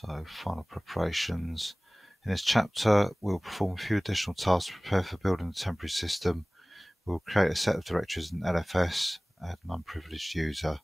So final preparations. In this chapter, we'll perform a few additional tasks to prepare for building the temporary system. We'll create a set of directories in LFS, add an unprivileged user,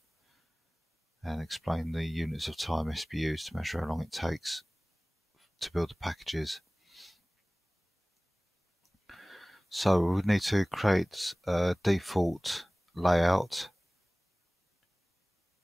and explain the units of time SBUs to measure how long it takes to build the packages. So we would need to create a default layout.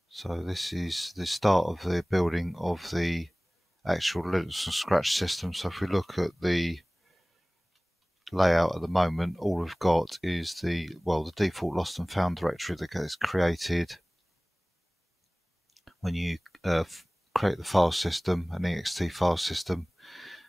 So this is the start of the building of the actual Linux from scratch system. So if we look at the layout at the moment, all we've got is the, well, the default lost and found directory that gets created when you uh, create the file system, an ext file system,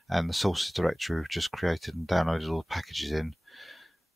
and the sources directory we've just created and downloaded all the packages in.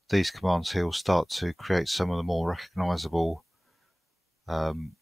These commands here will start to create some of the more recognizable um,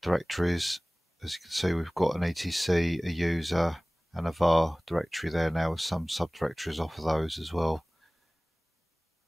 directories as you can see we've got an etc, a user and a var directory there now with some subdirectories off of those as well.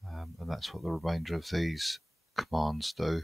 Um, and that's what the remainder of these commands do.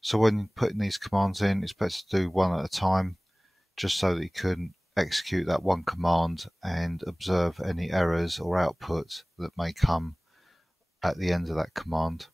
So when putting these commands in, it's better to do one at a time, just so that you can execute that one command and observe any errors or output that may come at the end of that command.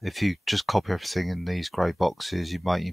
If you just copy everything in these grey boxes, you might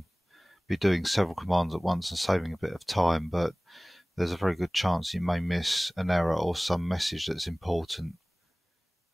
be doing several commands at once and saving a bit of time, but there's a very good chance you may miss an error or some message that's important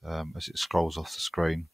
um, as it scrolls off the screen.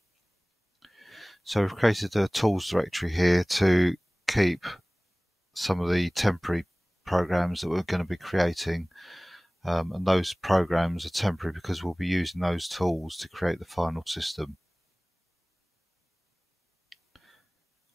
So we've created a tools directory here to keep some of the temporary programs that we're going to be creating um, and those programs are temporary because we'll be using those tools to create the final system.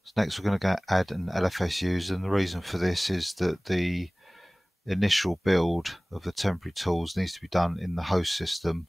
So next we're going to add an LFS user and the reason for this is that the initial build of the temporary tools needs to be done in the host system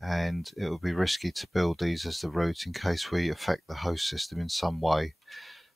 and it would be risky to build these as the root in case we affect the host system in some way.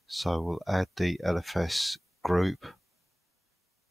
So we'll add the LFS group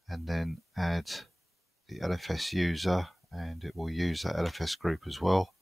and then add the LFS user and it will use that LFS group as well.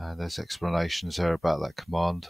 Uh, there's explanations there about that command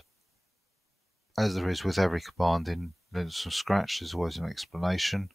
as there is with every command in Linux from scratch, there's always an explanation.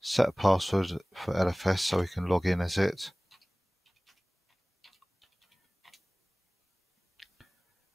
Set a password for LFS so we can log in as it.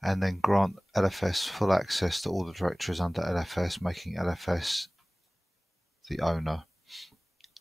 And then grant LFS full access to all the directories under LFS, making LFS the owner.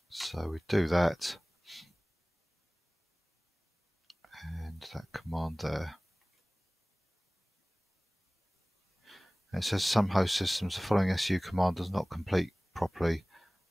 So we do that. And that command there. It says some host systems the following SU command does not complete properly.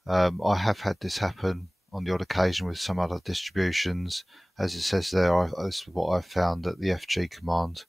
Um, I have had this happen on the odd occasion with some other distributions. As it says there, I, this is what I've found that the FG command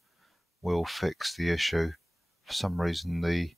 will fix the issue. For some reason, the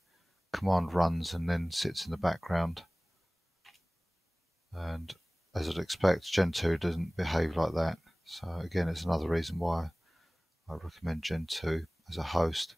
command runs and then sits in the background. And as I'd expect, Gentoo doesn't behave like that. So again, it's another reason why I recommend Gentoo as a host.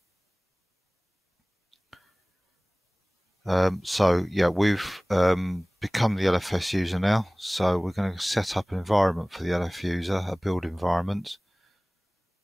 Um, so yeah, we've um, become the LFS user now. So we're going to set up an environment for the LF user, a build environment.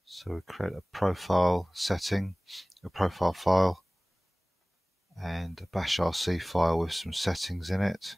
So we create a profile setting, a profile file, and a bash RC file with some settings in it.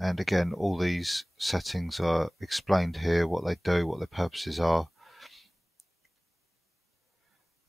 And again, all these settings are explained here, what they do, what their purposes are.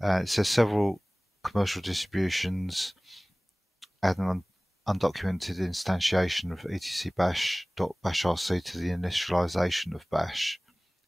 Uh, it says several commercial distributions add an undocumented instantiation of etc bash.bashrc to the initialization of bash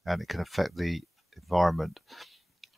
and it can affect the environment.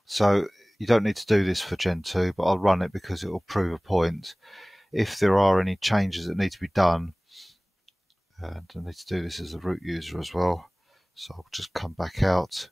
So you don't need to do this for Gentoo, but I'll run it because it will prove a point. If there are any changes that need to be done, and I need to do this as a root user as well, so I'll just come back out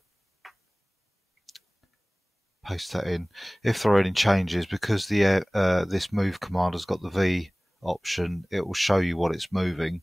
paste that in. If there are any changes, because the uh, uh, this move command has got the V option, it will show you what it's moving.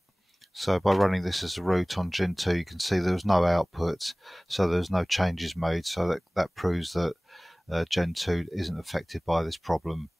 So by running this as a root on Gentoo, you can see there was no output, so there's no changes made. So that, that proves that uh, Gentoo isn't affected by this problem.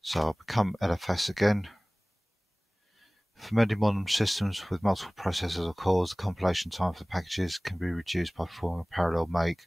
So I'll become LFS again. For many modern systems with multiple processors or cores, the compilation time for packages can be reduced by performing a parallel make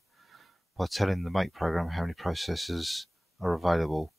by telling the make program how many processors are available.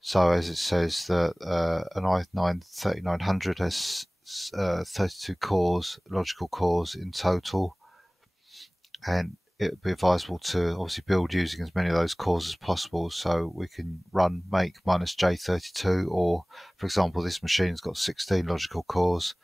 So as it says that uh, an i9 3900 has uh, 32 cores, logical cores in total, and it would be advisable to obviously build using as many of those cores as possible so we can run make minus J32 or for example this machine's got 16 logical cores.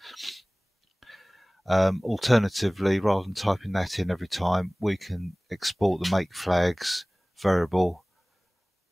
Um, alternatively, rather than typing that in every time, we can export the make flags variable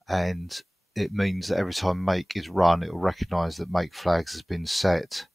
and it means that every time make is run, it will recognize that make flags has been set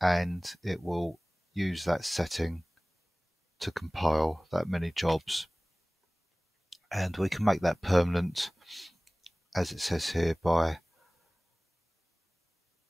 and it will use that setting to compile that many jobs. And we can make that permanent, as it says here, by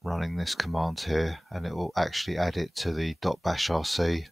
running this command here, and it will actually add it to the .bashrc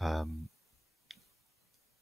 um,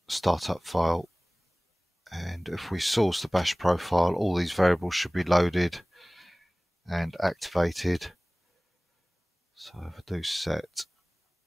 startup file. And if we source the bash profile, all these variables should be loaded and activated. So if I do set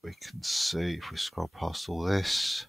we can see if we scroll past all this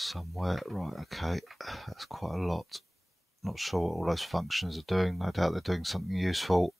somewhere. Right okay. That's quite a lot. Not sure what all those functions are doing. No doubt they're doing something useful.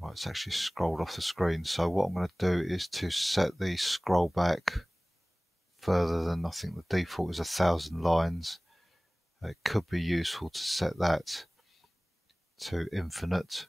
Right it's actually scrolled off the screen. So what I'm going to do is to set the scroll back further than I think the default is a thousand lines. It could be useful to set that to infinite.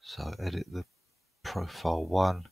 So edit the profile one,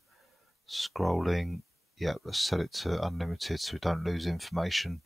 scrolling, yeah, let's set it to unlimited so we don't lose information.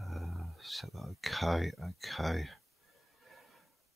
Uh, set that okay, okay.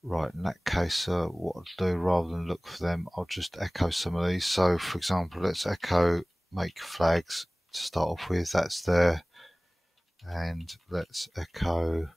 Right, in that case, uh, what I'll do rather than look for them, I'll just echo some of these. So, for example, let's echo make flags to start off with. That's there and let's echo,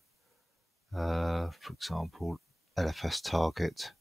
uh, for example, LFS target.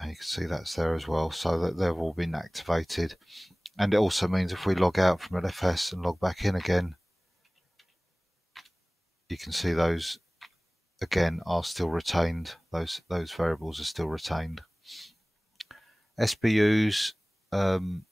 And you can see that's there as well, so that they've all been activated. And it also means if we log out from LFS and log back in again, you can see those again are still retained. Those those variables are still retained. SBUs, um,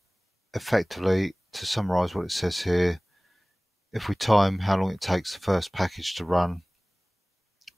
effectively, to summarize what it says here, if we time how long it takes the first package to run,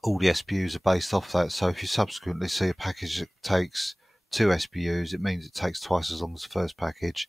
all the SBUs are based off that. So if you subsequently see a package that takes two SBUs, it means it takes twice as long as the first package.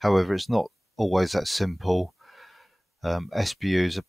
However, it's not always that simple. Um, SBUs are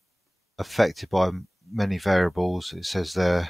affected by many variables. It says there.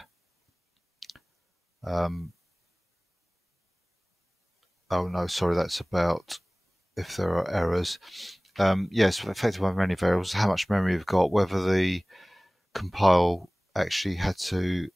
Um, oh no, sorry, that's about if there are errors um, yes, affected by many variables, how much memory we've got, whether the compile actually had to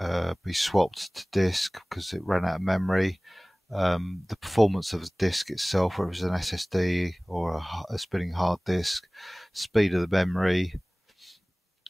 uh, be swapped to disk because it ran out of memory, um, the performance of the disk itself, whether it's an SSD or a, a spinning hard disk, speed of the memory,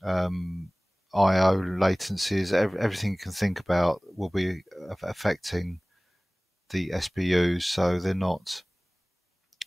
um, I/O latencies, everything you can think about will be affecting the SBUs, so they're not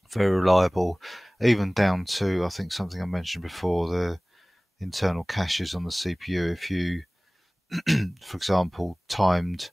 very reliable. Even down to I think something I mentioned before the internal caches on the CPU. If you, for example, timed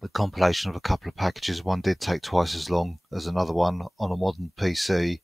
the compilation of a couple of packages, one did take twice as long as another one on a modern PC.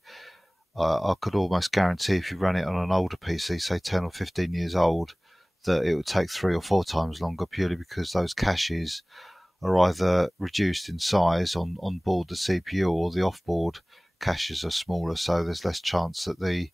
Uh, I could almost guarantee if you ran it on an older PC, say 10 or 15 years old, that it would take three or four times longer purely because those caches are either reduced in size on, on board the CPU or the off-board caches are smaller, so there's less chance that the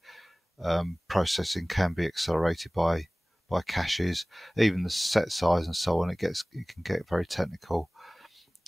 um, processing can be accelerated by by caches. Even the set size and so on, it gets it can get very technical.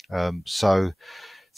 Um, so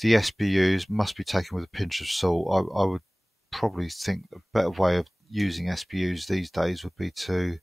the SBUs must be taken with a pinch of salt. I, I, would probably think a better way of using SBUs these days would be to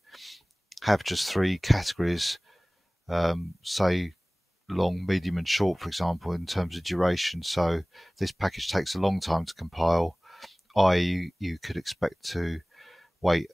have just three categories, um, say long, medium, and short, for example, in terms of duration. So this package takes a long time to compile, i.e., you could expect to wait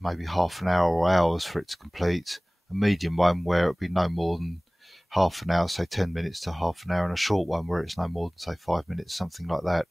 maybe half an hour or hours for it to complete. A medium one where it would be no more than half an hour, say 10 minutes to half an hour, and a short one where it's no more than, say, five minutes, something like that.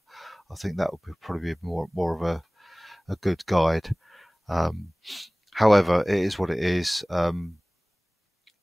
I think that would be probably be more, more of a, a good guide. Um, however, it is what it is. Um,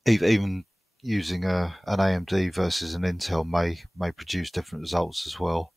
even using a, an AMD versus an Intel may may produce different results as well,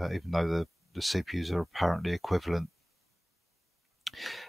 uh, even though the, the CPUs are apparently equivalent.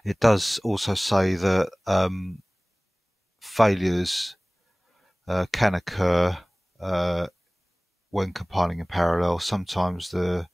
It does also say that um, failures uh, can occur uh, when compiling in parallel. Sometimes the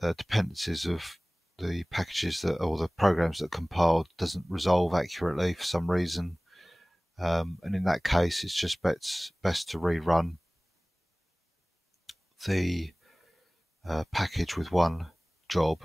uh, dependencies of the packages that or the programs that compiled doesn't resolve accurately for some reason. Um, and in that case, it's just best, best to rerun the package with one job.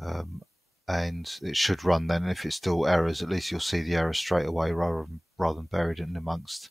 Um, and it should run then. And if it's still errors, at least you'll see the error straight away rather than, rather than buried in amongst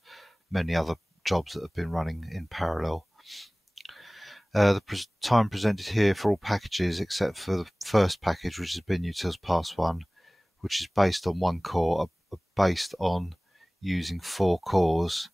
many other jobs that have been running in parallel. Uh, the pre time presented here for all packages except for the first package, which has been binutils pass 1, which is based on one core, uh, based on using four cores.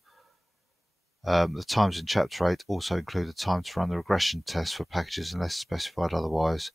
Um, the times in Chapter 8 also include the time to run the regression test for packages unless specified otherwise.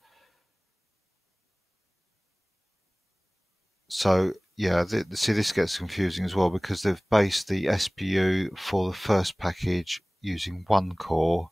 So yeah, see this gets confusing as well because they've based the SBU for the first package using one core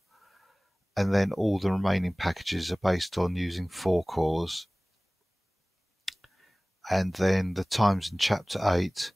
and then all the remaining packages are based on using four cores. And then the times in chapter 8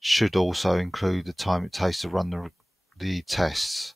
should also include the time it takes to run the, the tests.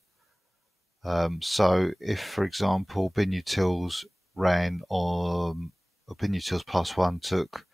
Um, so if, for example, binutils ran on, or binutils pass one took,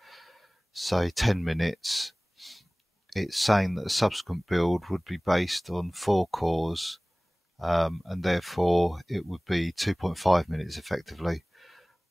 say, 10 minutes, it's saying that a subsequent build would be based on four cores, um, and therefore it would be 2.5 minutes effectively.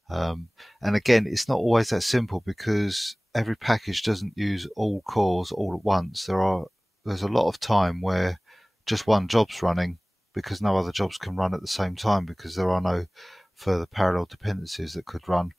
Um, and again, it's not always that simple because every package doesn't use all cores all at once. There are there's a lot of time where just one job's running because no other jobs can run at the same time because there are no further parallel dependencies that could run,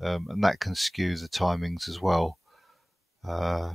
um, and that can skew the timings as well. Uh,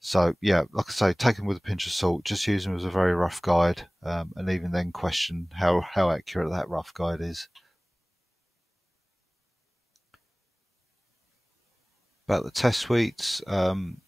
so yeah, like I say, take them with a pinch of salt. Just use them as a very rough guide, um, and even then question how how accurate that rough guide is. About the test suites, um,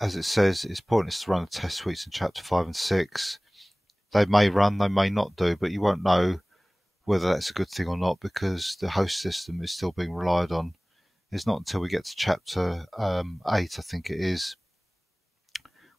as it says, it's pointless to run the test suites in chapter 5 and 6. They may run, they may not do, but you won't know whether that's a good thing or not because the host system is still being relied on. It's not until we get to chapter um, 8, I think it is,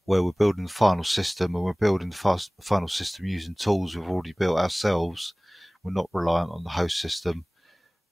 where we're building the final system and we're building the final system using tools we've already built ourselves. We're not reliant on the host system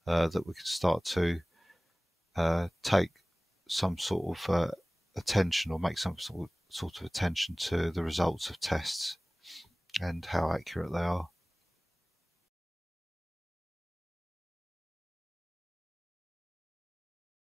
uh, that we can start to uh, take some sort of uh, attention or make some sort of, sort of attention to the results of tests and how accurate they are.